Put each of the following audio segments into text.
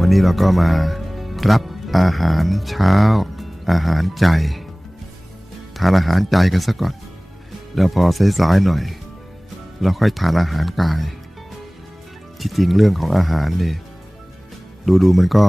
วันนี้เราก็มารับอาหารเช้า อาหารใจ ทานอาหารใจกันซะก่อน แล้วพอสายๆหน่อย เราค่อยทานอาหารกาย ที่จริงเรื่องของอาหารเนี่ยดูๆมันก็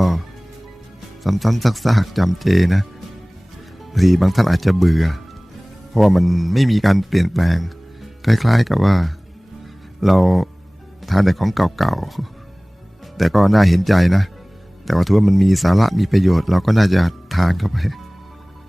ซ้ำๆซากๆจำเจนะบางทีบางท่านอาจจะเบื่อ เพราะว่ามันไม่มีการเปลี่ยนแปลง คล้ายๆกับว่า เราทานแต่ของเก่าๆแต่ก็น่าเห็นใจนะ แต่ว่าถือว่ามันมีสาระมีประโยชน์ เราก็น่าจะทานเข้าไป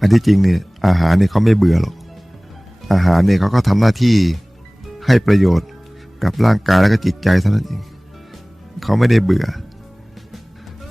อันที่จริงเนี่ยอาหารเนี่ยเขาไม่เบื่อหรอก อาหารเนี่ยเขาก็ทำหน้าที่ให้ประโยชน์กับร่างกายและก็จิตใจเท่านั้นเองเขาไม่ได้เบื่อ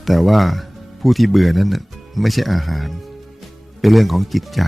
แต่ว่าผู้ที่เบื่อนั้นน่ะไม่ใช่อาหาร เป็นเรื่องของจิตใจ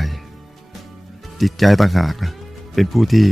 จิตใจต่างหากนะเป็นผู้ที่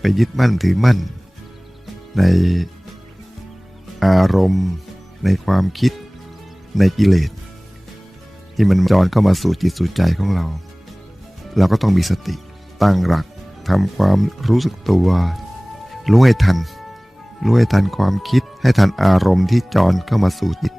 ไปยึดมั่นถือมั่น ในอารมณ์ในความคิด ในกิเลส ที่มันจรเข้ามาสู่จิตสู่ใจของเรา เราก็ต้องมีสติตั้งหลักทำความรู้สึกตัวรู้ให้ทันรู้ให้ทันความคิดให้ทันอารมณ์ที่จรเข้ามาสู่จิต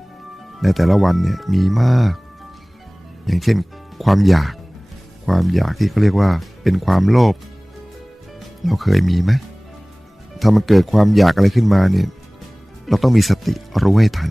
ในแต่ละวันเนี่ยมีมาก อย่างเช่น ความอยาก ความอยากที่เขาเรียกว่าเป็นความโลภเราเคยมีไหมถ้ามันเกิดความอยากอะไรขึ้นมาเนี่ยเราต้องมีสติรู้ให้ทัน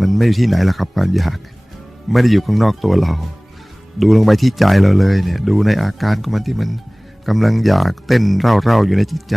มันไม่อยู่ที่ไหนล่ะครับความอยากไม่ได้อยู่ข้างนอกตัวเรา ดูลงไปที่ใจเราเลยเนี่ย ดูในอาการของมันที่มันกำลังอยากเต้นเร่าๆอยู่ในจิตใจ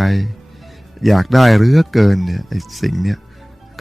อยากได้เรือเกินเนี่ยไอ้สิ่งเนี้ย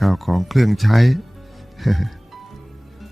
ข้าวของเครื่องใช้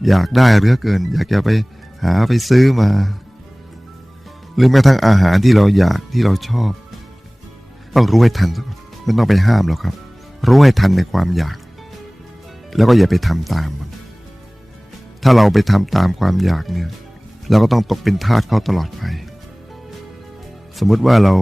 อยากได้เรือเกิน อยากจะไปหาไปซื้อมา หรือแม้กระทั่งอาหารที่เราอยากที่เราชอบ ต้องรู้ให้ทันซะก่อนไม่ต้องไปห้ามหรอกครับ รู้ให้ทันในความอยาก แล้วก็อย่าไปทำตามมัน ถ้าเราไปทำตามความอยากเนี่ย เราก็ต้องตกเป็นทาสเขาตลอดไป สมมุติว่าเรา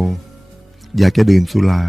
อยากจะดื่มสุรา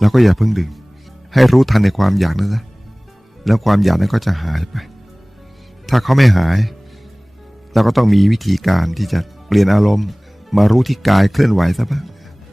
เราก็อย่าเพิ่งดื่ม ให้รู้ทันในความอยากนั้นนะแล้วความอยากนั้นก็จะหายไป ถ้าเขาไม่หาย เราก็ต้องมีวิธีการที่จะเปลี่ยนอารมณ์ มารู้ที่กายเคลื่อนไหวซะบ้าง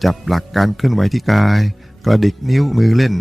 จับหลักการเคลื่อนไหวที่กาย กระดิกนิ้วมือเล่น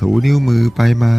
ถูนิ้วมือไปมา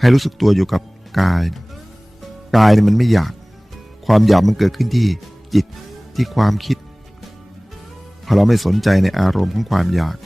ให้รู้สึกตัวอยู่กับกาย กายเนี่ยมันไม่อยาก ความอยากมันเกิดขึ้นที่จิตที่ความคิดพอเราไม่สนใจในอารมณ์ของความอยาก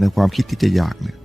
ในความคิดที่จะอยากเนี่ย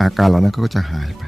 อาการเหล่านั้นก็จะหายไป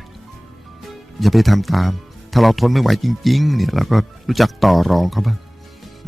อย่าไปทำตาม ถ้าเราทนไม่ไหวจริง ๆ เนี่ยเราก็รู้จักต่อรองเขาบ้าง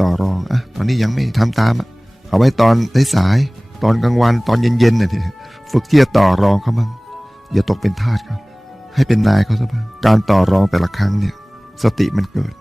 ต่อรองอะตอนนี้ยังไม่ทำตามอะเอาไว้ตอนสายๆตอนกลางวันตอนเย็นๆเนี่ย ฝึกที่จะต่อรองเขาบ้างอย่าตกเป็นทาสครับให้เป็นนายเขาซะบ้างการต่อรองแต่ละครั้งเนี่ย สติมันเกิด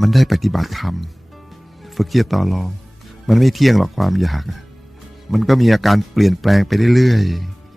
มันได้ปฏิบัติธรรมฝึกที่จะต่อรอง มันไม่เที่ยงหรอกความอยากมันก็มีอาการเปลี่ยนแปลงไปเรื่อย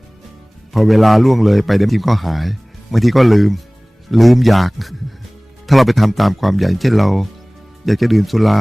ๆพอเวลาล่วงเลยไปเดี๋ยวทีก็หายบางทีก็ลืม ลืมอยาก ถ้าเราไปทำตามความอยากเช่นเรา อยากจะดื่มสุรา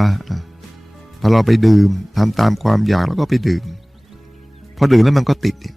พอเราไปดื่มทำตามความอยากแล้วก็ไปดื่ม อดื่มแล้วมันก็ติดเนี่ย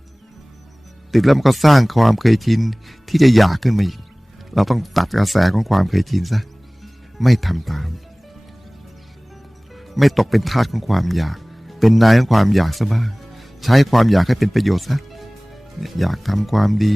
ติดแล้วมันก็สร้างความเคยชินที่จะอยากขึ้นมาอีก เราต้องตัดกระแสของความเคยชินซะไม่ทำตาม ไม่ตกเป็นทาสของความอยาก เป็นนายของความอยากซะบ้าง ใช้ความอยากให้เป็นประโยชน์ซะอยากทำความดี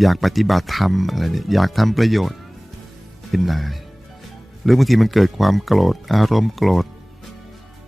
อยากปฏิบัติธรรมอะไรเนี่ยอยากทำประโยชน์ เป็นนาย หรือบางทีมันเกิดความโกรธอารมณ์โกรธ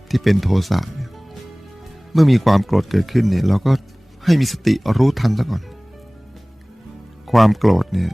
ที่เป็นโทสะเเมื่อมีความโกรธเกิดขึ้นเนี่ยเราก็ให้มีสติรู้ทันซะก่อน ความโกรธเนี่ย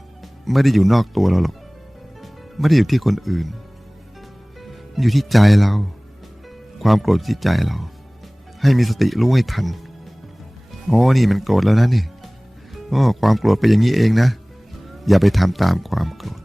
ไม่ได้อยู่นอกตัวเราหรอก ไม่ได้อยู่ที่คนอื่น อยู่ที่ใจเรา ความโกรธที่ใจเรา ให้มีสติรู้ให้ทันโอ้นี่มันโกรธแล้วนะนี่โอ้ความโกรธไปอย่างนี้เองนะ อย่าไปทำตามความโกรธ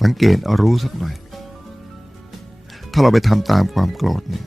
สังเกตเอารู้สักหน่อย ถ้าเราไปทำตามความโกรธเนี่ย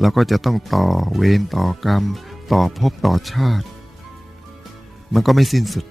เราก็จะต้องต่อเวรต่อกรรม ต่อภพต่อชาติ มันก็ไม่สิ้นสุด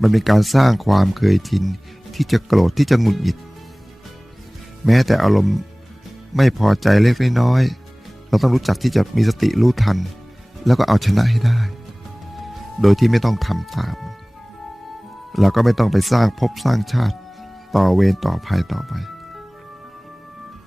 มันเป็นการสร้างความเคยชินที่จะโกรธที่จะหงุดหงิด แม้แต่อารมณ์ไม่พอใจเล็กน้อย เราต้องรู้จักที่จะมีสติรู้ทัน แล้วก็เอาชนะให้ได้ โดยที่ไม่ต้องทำตาม เราก็ไม่ต้องไปสร้างภพสร้างชาติ ต่อเวรต่อภัยต่อไป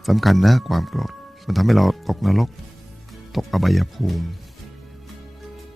สำคัญนะความโกรธ มันทำให้เราตกนรก ตกอบายภูมิ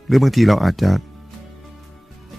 หรือบางทีเราอาจจะ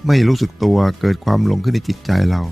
ไม่รู้สึกตัวเกิดความหลงขึ้นในจิตใจเรา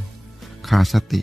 ขาดสติ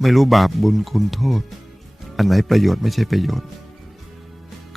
ไม่รู้บาปบุญคุณโทษ อันไหนประโยชน์ไม่ใช่ประโยชน์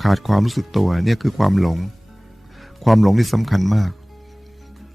ขาดความรู้สึกตัวเนี่ยคือความหลง ความหลงที่สำคัญมาก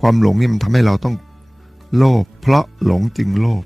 ความหลงนี่มันทำให้เราต้องโลภเพราะหลงจึงโลภ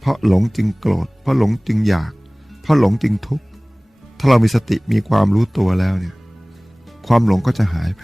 เพราะหลงจึงโกรธ เพราะหลงจึงอยาก เพราะหลงจึงทุกข์ ถ้าเรามีสติมีความรู้ตัวแล้วเนี่ย ความหลงก็จะหายไป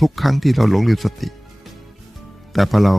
ทุกครั้งที่เราหลงลืมสติ แต่พอเรา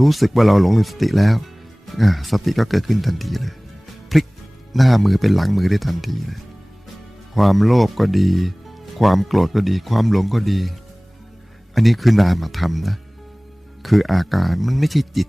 รู้สึกว่าเราหลงลืมสติแล้วสติก็เกิดขึ้นทันทีเลย พลิกหน้ามือเป็นหลังมือได้ทันทีเลย ความโลภก็ดี ความโกรธก็ดี ความหลงก็ดี อันนี้คือนามธรรมนะ คืออาการมันไม่ใช่จิต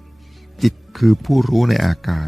จิตคือผู้รู้ในอาการ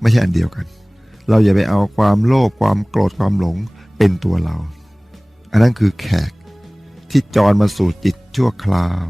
ไม่ใช่อันเดียวกัน เราอย่าไปเอาความโลภความโกรธความหลงเป็นตัวเรา อันนั้นคือแขกที่จรมาสู่จิตชั่วคราว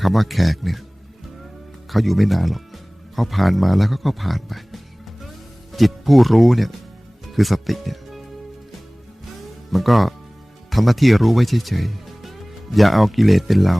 คำว่าแขกเนี่ยเขาอยู่ไม่นานหรอกเขาผ่านมาแล้วเขาก็ผ่านไป จิตผู้รู้เนี่ยคือสติเนี่ยมันก็ทำหน้าที่รู้ไว้เฉยๆอย่าเอากิเลสเป็นเรา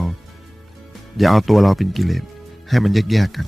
อย่าเอาตัวเราเป็นกิเลสให้มันแยกๆกัน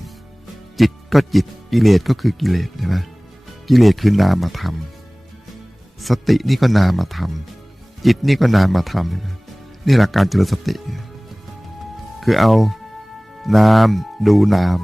จิตก็จิตกิเลสก็คือกิเลสใช่ไหม กิเลสคือนามธรรม สตินี่ก็นามธรรม จิตนี่ก็นามธรรมนะนี่หลักการเจริญสติ คือเอานามดูนาม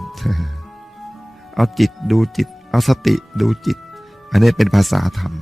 เอาจิตดูจิต เอาสติดูจิต อันนี้เป็นภาษาธรรม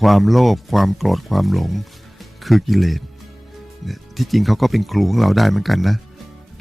ความโลภความโกรธความหลงคือกิเลสที่จริงเขาก็เป็นครูของเราได้เหมือนกันนะ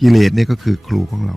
กิเลสเนี่ยก็คือครูของเรา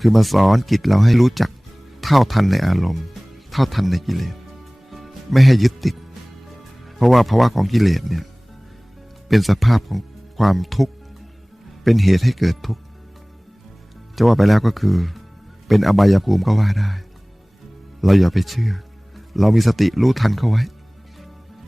คือมาสอนจิตเราให้รู้จัก เท่าทันในอารมณ์ เท่าทันในกิเลส ไม่ให้ยึดติด เพราะว่าภาวะของกิเลสเนี่ยเป็นสภาพของความทุกข์ เป็นเหตุให้เกิดทุกข์จะว่าไปแล้วก็คือ เป็นอบายภูมิก็ว่าได้ เราอย่าไปเชื่อ เรามีสติรู้ทันเข้าไว้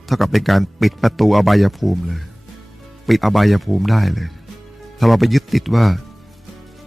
เท่ากับเป็นการปิดประตูอบายภูมิเลย ปิดอบายภูมิได้เลย ถ้าเราไปยึดติดว่า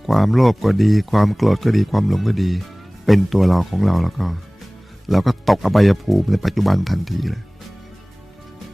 ความโลภก็ดี ความโกรธก็ดี ความหลงก็ดี เป็นตัวเราของเราแล้วก็ เราก็ตกอบายภูมิในปัจจุบันทันทีเลย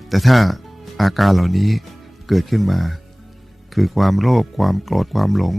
แต่ถ้าอาการเหล่านี้เกิดขึ้นมา คือความโลภความโกรธความหลง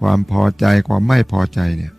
ความพอใจความไม่พอใจเนี่ย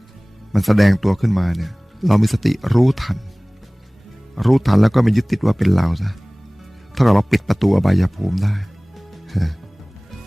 มันแสดงตัวขึ้นมาเนี่ย เรามีสติรู้ทัน รู้ทันแล้วก็ไม่ยึดติดว่าเป็นเราซะถ้าเราปิดประตูอบายภูมิได้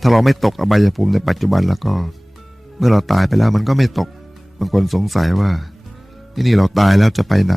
ถ้าเราไม่ตกอบายภูมิในปัจจุบันแล้วก็ เมื่อเราตายไปแล้วมันก็ไม่ตกบางคนสงสัยว่า ที่นี่เราตายแล้วจะไปไหน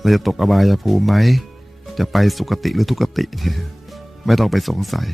เราจะตกอบายภูมิไหม จะไปสุคติหรือทุกติเนี่ยไม่ต้องไปสงสัย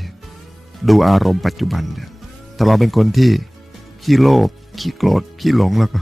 ดูอารมณ์ปัจจุบันเนี่ยถ้าเราเป็นคนที่ขี้โลภขี้โกรธขี้หลงแล้วก็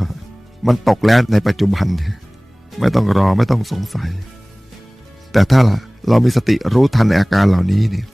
มันตกแล้วในปัจจุบันเนี่ยไม่ต้องรอไม่ต้องสงสัย แต่ถ้าล่ะเรามีสติรู้ทันอาการเหล่านี้เนี่ย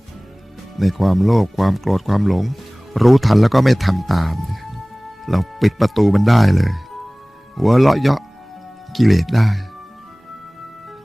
ในความโลภความโกรธความหลง รู้ทันแล้วก็ไม่ทำตามเนี่ยเราปิดประตูมันได้เลย หัวเลาะเยาะ กิเลสได้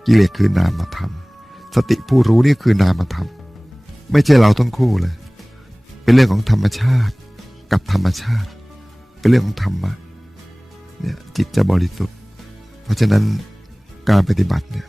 กิเลสคือนามธรรม สติผู้รู้นี่คือนามธรรม ไม่ใช่เราทั้งคู่เลย เป็นเรื่องของธรรมชาติกับธรรมชาติ เป็นเรื่องของธรรมะเนี่ยจิตจะบริสุทธิ์ เพราะฉะนั้นการปฏิบัติเนี่ย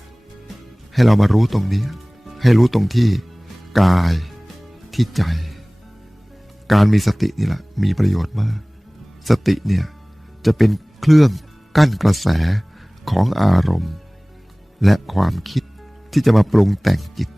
ให้เรามารู้ตรงนี้ ให้รู้ตรงที่กายที่ใจ การมีสตินี่แหละมีประโยชน์มาก สติเนี่ยจะเป็นเครื่องกั้นกระแส ของอารมณ์ และความคิดที่จะมาปรุงแต่งจิต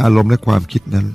อารมณ์และความคิดนั้น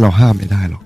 เราห้ามไม่ได้หรอก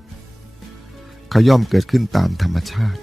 เขาย่อมเกิดขึ้นตามธรรมชาติ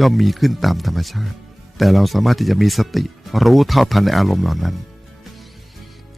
ย่อมมีขึ้นตามธรรมชาติ แต่เราสามารถที่จะมีสติรู้เท่าทันในอารมณ์เหล่านั้น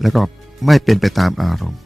แล้วก็ไม่เป็นไปตามอารมณ์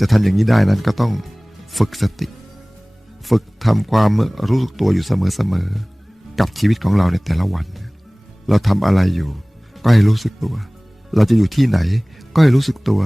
จะทำอย่างนี้ได้นั้นก็ต้องฝึกสติ ฝึกทำความรู้สึกตัวอยู่เสมอๆกับชีวิตของเราในแต่ละวัน เราทำอะไรอยู่ ก็ให้รู้สึกตัว เราจะอยู่ที่ไหน ก็ให้รู้สึกตัว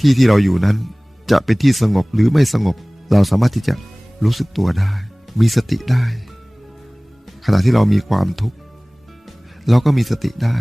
ที่ที่เราอยู่นั้นจะเป็นที่สงบหรือไม่สงบ เราสามารถที่จะรู้สึกตัวได้ มีสติได้ ขณะที่เรามีความทุกข์เราก็มีสติได้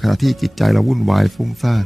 ขณะที่จิตใจเราวุ่นวายฟุ้งซ่าน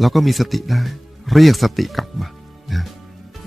เราก็มีสติได้ เรียกสติกลับมานะ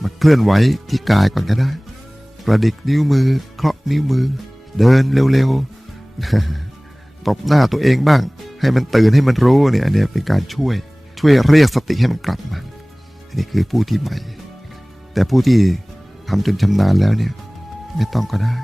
มาเคลื่อนไหวที่กายก่อนก็ได้ กระดิกนิ้วมือ เคาะนิ้วมือ เดินเร็วๆ ตบหน้าตัวเองบ้าง ให้มันตื่นให้มันรู้เนี่ยอันนี้เป็นการช่วยช่วยเรียกสติให้มันกลับมา อันนี้คือผู้ที่ใหม่ แต่ผู้ที่ทำจนชำนาญแล้วเนี่ยไม่ต้องก็ได้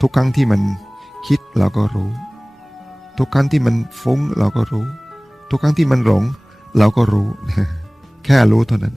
ทุกครั้งที่มันคิดเราก็รู้ ทุกครั้งที่มันฟุ้งเราก็รู้ ทุกครั้งที่มันหลงเราก็รู้ แค่รู้เท่านั้น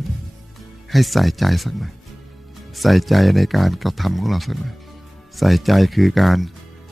ให้ใส่ใจสักหน่อยใส่ใจในการกระทำของเราสักหน่อยใส่ใจคือการ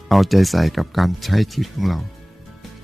เอาใจใส่กับการใช้ชีวิตของเรา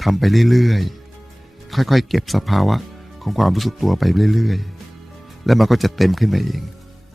ทำไปเรื่อยๆ ค่อยๆ เก็บสภาวะของความรู้สึกตัวไปเรื่อยๆ แล้วมันก็จะเต็มขึ้นมาเอง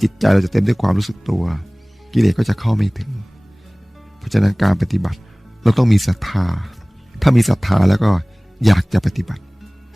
จิตใจเราจะเต็มด้วยความรู้สึกตัว กิเลสก็จะเข้าไม่ถึง เพราะฉะนั้นการปฏิบัติเราต้องมีศรัทธา ถ้ามีศรัทธาแล้วก็อยากจะปฏิบัติ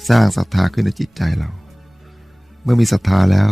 สร้างศรัทธาขึ้นในจิตใจเรา เมื่อมีศรัทธาแล้ว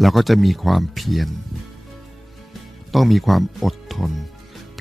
เราก็จะมีความเพียร ต้องมีความอดทน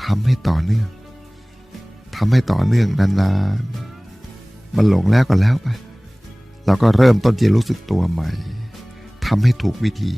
ทำให้ต่อเนื่อง ทำให้ต่อเนื่องนานๆ มันหลงแล้วก็แล้วไป เราก็เริ่มต้นที่จรู้สึกตัวใหม่ทำให้ถูกวิธี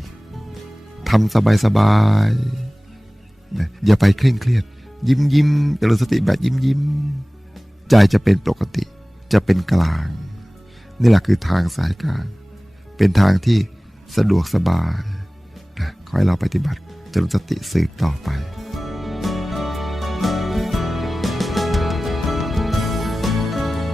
ทำสบายๆนะอย่าไปเคร่งเครียด ยิ้มยิ้มเจริญสติแบบยิ้มยิ้มใจจะเป็นปกติ จะเป็นกลาง นี่แหละคือทางสายกลาง เป็นทางที่สะดวกสบายนะขอให้เราปฏิบัติเจริญสติสืบต่อไป